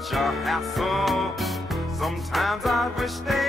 such a hassle. Sometimes I wish they